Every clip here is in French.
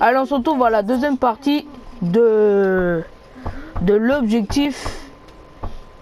Allez, on se retrouve la deuxième partie de, de l'objectif.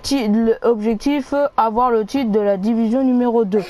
ti- L'objectif, avoir le titre de la division numéro 2.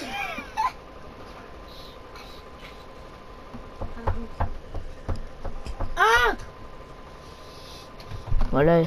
Voilà.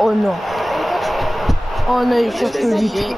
Oh non. Oh non, il cherche le but.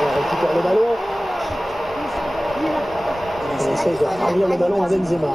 On récupère le ballon. On essaye de ravir le ballon à Benzema.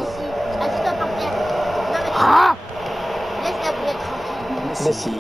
Ah Messi.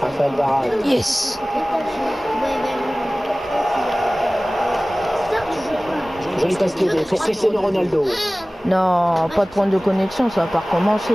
Rafael Varane. Yes Jolie passe pied pour Cristiano Ronaldo. Non, pas de point de connexion, ça va pas recommencer.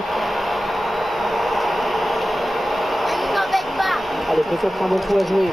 Allez, peut-être un bon coup à jouer.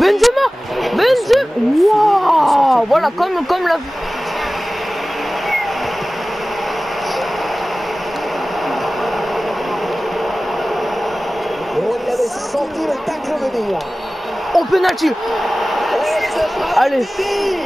Benzema Benzema Waouh Voilà, comme, comme la... On avait senti le tacle venir. Penalty Allez,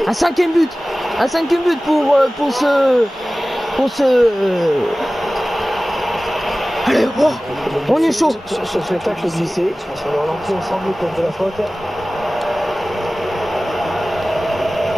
un cinquième but. Un cinquième but pour, euh, pour ce... Pour ce... euh, Allez, oh, on est chaud. Sur ce tacle glissé, sur le ralenti, on semble contre la faute.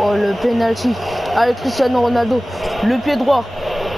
Oh, le penalty. Allez, Cristiano Ronaldo, le pied droit.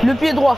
Le pied droit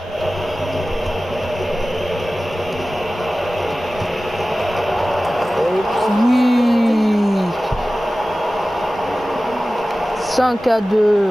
5 à 2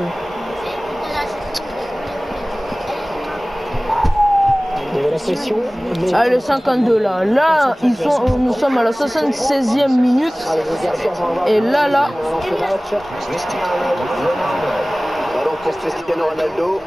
Il y avait la pression, mais Allez, le 52 là. Là, ils sont, nous sommes à la 76e minute. Ah, Et là, là, Ronaldo.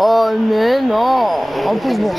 Oh mais non. En plus, bon,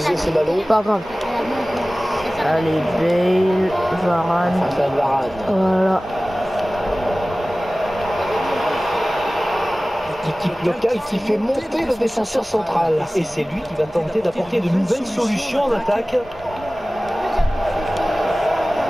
pas grave. Allez, Bale, Varane. Voilà. Équipe locale qui fait monter le défenseur central. Et c'est lui qui va tenter d'apporter de nouvelles solutions en attaque.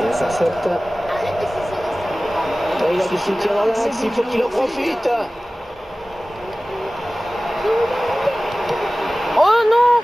Il s'accepte. Et il a du soutien dans l'axe, il faut qu'il en profite. Oh non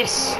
Yes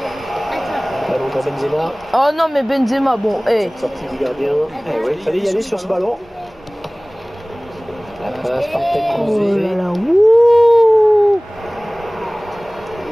Ballon pour Benzema. Oh non, mais Benzema, bon, eh. Sortie du gardien. Eh fallait y aller sur ce ballon. La passe parfaite Oh là là, wouh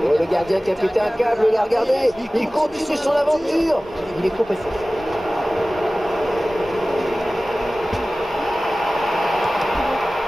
Oh, le gardien qui a pété un câble, l'a regardé. Il continue son aventure. Il est complètement.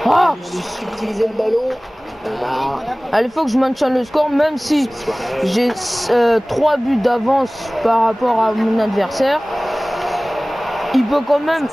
Ah Il subtiliser le ballon. Là, Allez, faut que je maintienne le score, même si j'ai 3 buts d'avance par rapport à mon adversaire. Il peut quand même...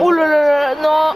Oh là là là, là, non.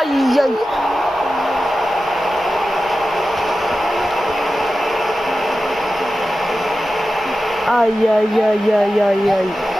Aïe aïe. Aïe aïe aïe aïe aïe aïe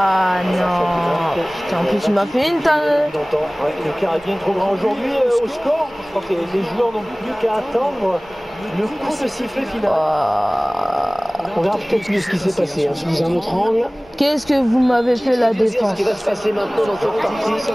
Ah non. Putain, en plus il m'a fait une taille le bien trop grand aujourd'hui euh, au score. Je crois que les joueurs n'ont plus qu'à attendre le coup de sifflet final. Ah. On verra peut-être mieux ce qui s'est passé hein, sous un autre angle. Qu'est-ce que vous m'avez fait la Ce défense qui va se passer maintenant dans cette partie,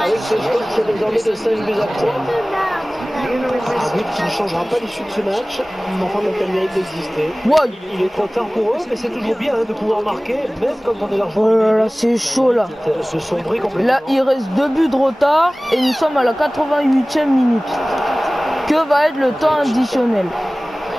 avec ce score qui est désormais de 5 buts à 3. Un but qui ne changera pas l'issue de ce match, mais enfin donc elle mérite d'exister. Ouais. Il est trop tard pour eux, mais c'est toujours bien hein, de pouvoir marquer, même quand on est largement. Oh là là, c'est chaud là Euh, Se sombrer complètement. Là, il reste deux buts de retard et nous sommes à la 88e minute. Que va être le temps additionnel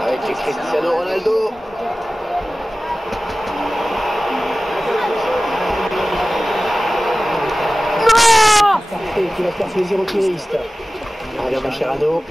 Avec Cristiano Ronaldo. Non Parfait, qui va faire plaisir aux touristes. Allez, mon cher Anno.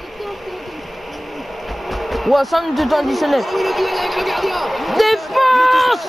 Ouais, 5 minutes de temps additionnel. Défense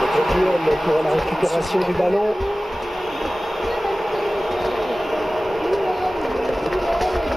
Le pour la récupération du ballon.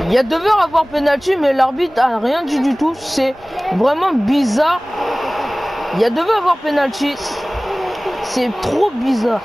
Il y a devait avoir penalty, mais l'arbitre a rien dit du tout. C'est vraiment bizarre. Il y a devait avoir penalty. C'est trop bizarre.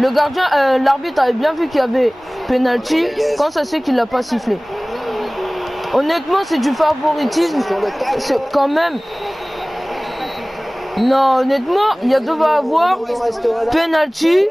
Le gardien, euh, l'arbitre avait bien vu qu'il y avait penalty. Quand ça c'est qu'il l'a pas sifflé. Honnêtement, c'est du favoritisme. C'est quand même. Non, honnêtement, il y a devait avoir penalty,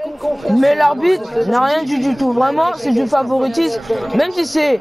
mais l'arbitre n'a rien dit du tout. Vraiment, c'est du favoritisme. Même si c'est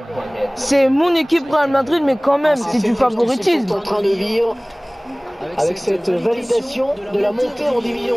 c'est mon équipe Real Madrid, mais quand même, c'est du favoritisme. en train de vivre avec cette validation de la montée en division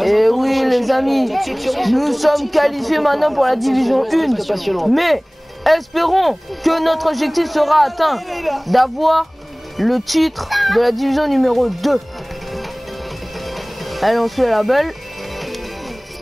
1. Et oui, les amis, nous sommes qualifiés maintenant pour la division 1. Mais espérons que notre objectif sera atteint d'avoir le titre de la division numéro 2. Allez, on suit la belle.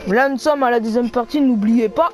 Là, nous sommes à la deuxième partie, n'oubliez pas.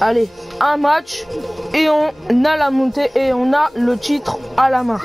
Allez, un match et on a la montée et on a le titre à la main.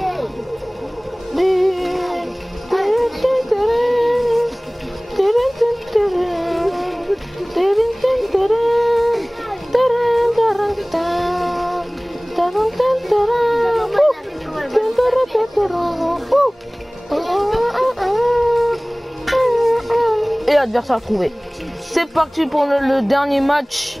Adversaire trouvé. C'est parti pour le, dernier match.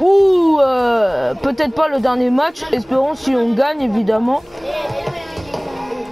Ou euh, peut-être pas le dernier match. Espérons si on gagne évidemment.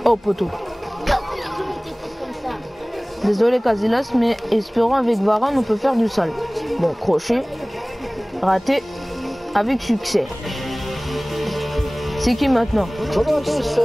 Oh poteau. Désolé Casillas, mais espérons avec Varane on peut faire du sale. Bon, crochet. Raté. Avec succès. C'est qui maintenant Bonjour à tous.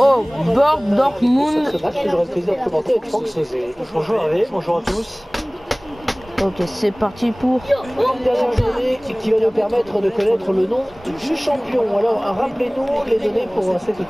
Oh, Borg Dortmund. Ce match que j'aurais le plaisir de commenter avec Franck Sauzé. Bonjour Hervé, bonjour à tous. Ok, c'est parti pour... Une dernière journée qui va nous permettre de connaître le nom du champion. Alors, rappelez-nous les données pour cette équipe.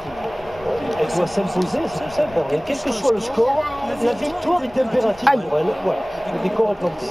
Elle doit s'imposer, c'est tout simple. Quel que soit le score, la victoire est impérative pour elle. Voilà, le décor est planté.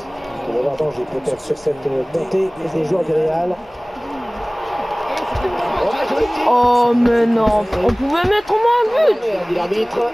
Il va y avoir danger peut-être sur cette montée des joueurs du Real. Oh mais non, on pouvait mettre au moins un but l'arbitre.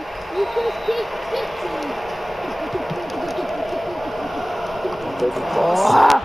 Ah,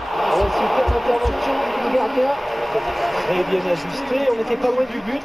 gardien. Très bien ajusté, on n'était pas loin du but.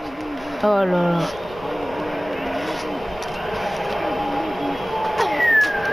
Oh là là.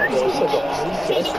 Reste sur une saison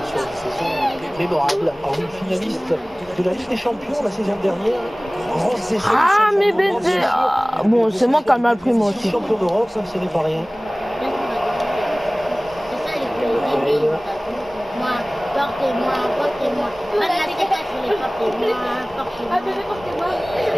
mémorable. En une finaliste de la Ligue des Champions la saison dernière. Ah mais Pour le moment, baiser bien sûr. ah, Bon, c'est moi qui a mal pris moi aussi. Champion d'Europe, ça ce n'est pas rien. Moi, portez-moi, portez-moi. Pas de la séquence, mais portez-moi, portez-moi.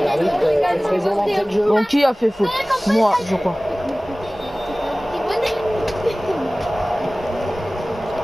L'arbitre euh. Bon, qui a fait faute Moi, je crois.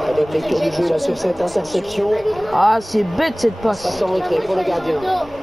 La bonne lecture du jeu là sur cette interception. Ah, c'est bête cette passe. Passe en retrait pour le gardien.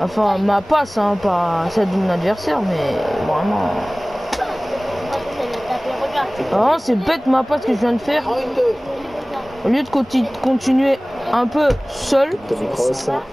Enfin, ma passe, hein, pas celle de mon adversaire, mais vraiment... Ah, c'est bête ma passe que je viens de faire. Au lieu de conti- continuer un peu seul.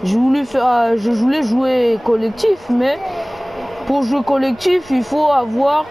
J'ai voulu faire, euh, je voulais jouer collectif, mais pour jouer collectif, il faut avoir,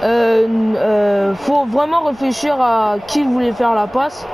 faut vraiment réfléchir à qui voulait faire la passe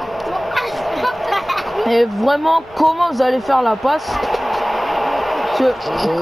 et vraiment comment vous allez faire la passe.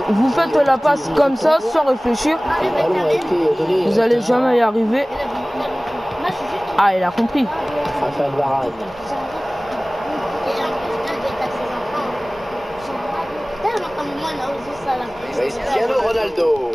Vous faites la passe comme ça sans réfléchir, vous allez jamais y arriver. Ah, il a compris. Cristiano Ronaldo.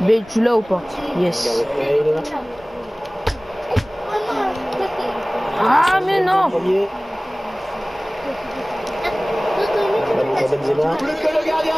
B, tu l'as ou pas? Yes. Ah, mais non.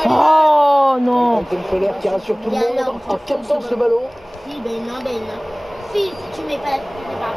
Oh non qui rassure tout le monde en ce ballon. Si, ben non, ben non. Si, si tu mets pas la mais.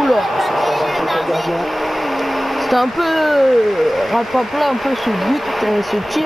Oula. C'était un peu rattrape là un peu ce but, euh, ce tir.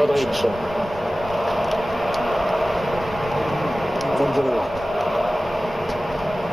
Modric. Benzema.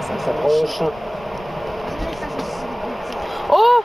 Ça s'approche. Oh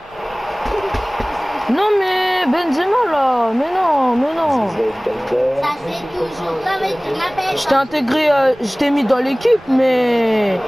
Non mais Benzema là, mais non, mais non. Ça c'est toujours comme tu m'appelles. Je t'ai intégré, euh, je t'ai mis dans l'équipe, mais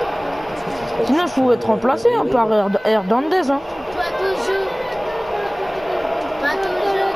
sinon je pouvais être remplacé hein, par Her- Hernandez. Hein. Toi toujours. Toi toujours.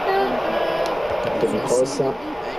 Toni Kroos.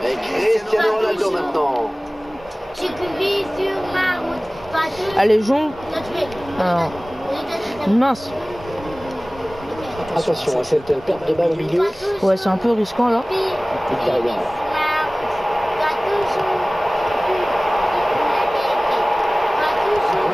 Et Cristiano Ronaldo maintenant. Je suis sur ma route. Toi toujours. Allez. Alors, mince. Attention à cette perte de balle au milieu. Ouais, c'est un peu risquant là. Mkhitaryan.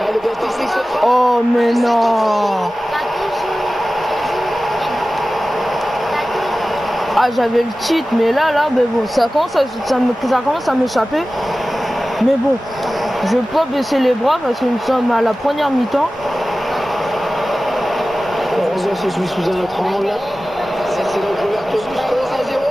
Ouais, le bien passé, ce frappe. Oh, mais non. Ah, j'avais le titre, mais là, là, mais bon, ça commence à, ça me- ça commence à m'échapper. Mais bon, je vais pas baisser les bras parce que nous sommes à la première mi-temps. Heureusement, c'est joué sous un autre angle. C'est donc l'ouverture du score à 0.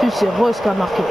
Plus c'est Rose qui a marqué.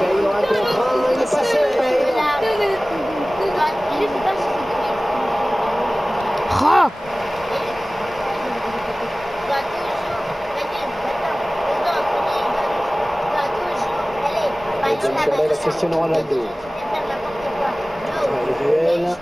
Ah, Il aura un contre un, il est passé. Ah Dembélé, Cristiano Ronaldo. Le duel.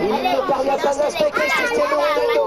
Il ne parvient pas à respecter Cristiano Ronaldo.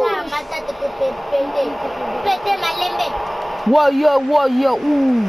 Waya, waya, ouh.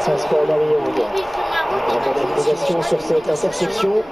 Se fait en Aubameyang. Avant d'improvisation sur cette intersection.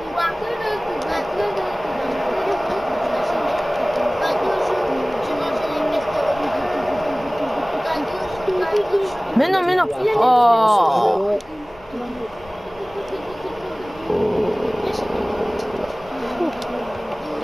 Mais non, mais non. Oh.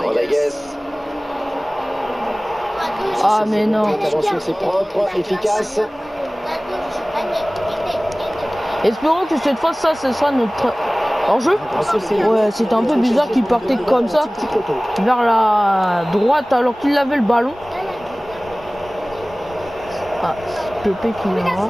Rodriguez. Ah, mais non. C'est propre, efficace. Espérons que cette fois, ça, ce sera notre c'est Ouais, c'était un peu bizarre qu'il partait comme ça vers la droite alors qu'il avait le ballon. Ah, Pépé qui est là.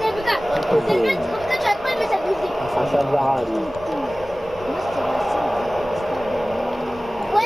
Face à Varane. Oh,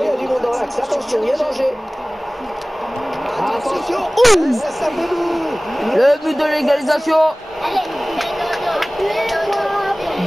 il y a du monde dans l'axe. Attention, il y a danger. Attention. Ouh Ça. Le but de l'égalisation.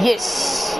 Yes.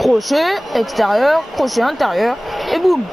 Crochet extérieur, crochet intérieur et boum.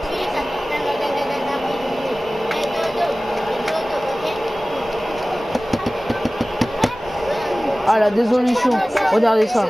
Ah la désolution. Regardez ça.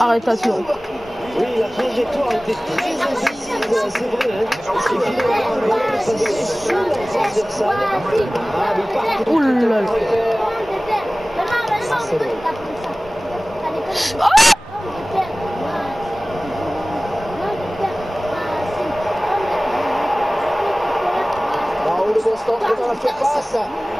Arrêtation. Oui, la trajectoire était très c'est vrai. Ah,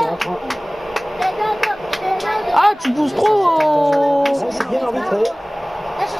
centre. Ah tu pousses trop. Ça, c'est bien arbitré. C'est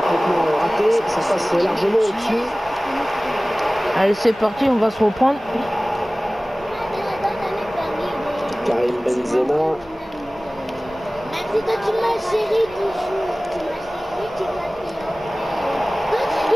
complètement raté. Ça passe largement au-dessus. Allez c'est parti, on va se reprendre. Karim Benzema.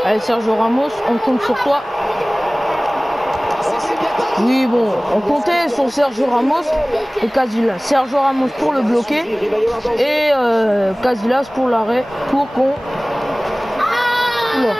Allez Sergio Ramos, on compte sur toi. Oui bon, on comptait sur Sergio Ramos et Casillas. Sergio Ramos pour le bloquer et euh, Casillas pour l'arrêt pour qu'on Oula.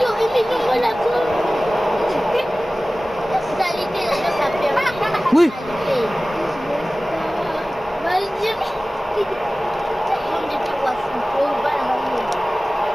Yo, mais non, moi la con. La saleté, là, ça fait rire. Oui. Bah, je dis, mais- Comme des petits poissons. Oh, bah,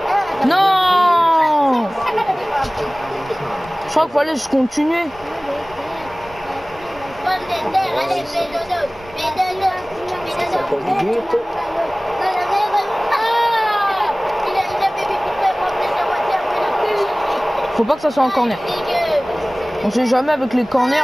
là, Non Je crois qu'il fallait juste continuer. Pomme de terre, allez, fais dodo. Fais dodo. Fais dodo. Paul du but. Ah Il a il a fait pipi, il a monté sa voiture, il a fait Faut pas que ça soit en corner. On sait jamais avec les corners.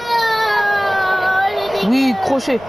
Oui, crochet.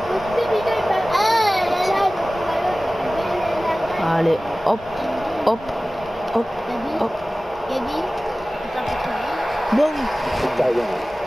Allez, hop, hop, hop, Não.